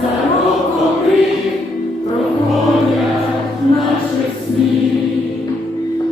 за роком рік проходять наших снів,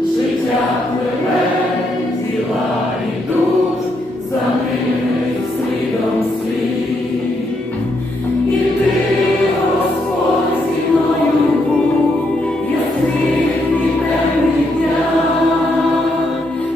життя пливе, діла йдуть, за ними слідом слід. І ти, Господь, зі мною був, ясних і.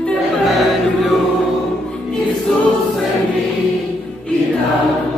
Тебе люблю, Ісусе мій, і так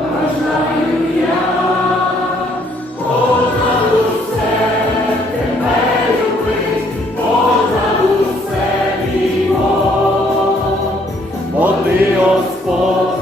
Бо ти, Господь,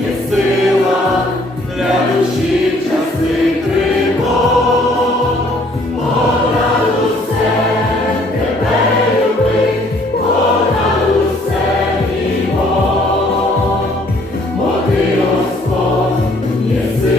є сила для душі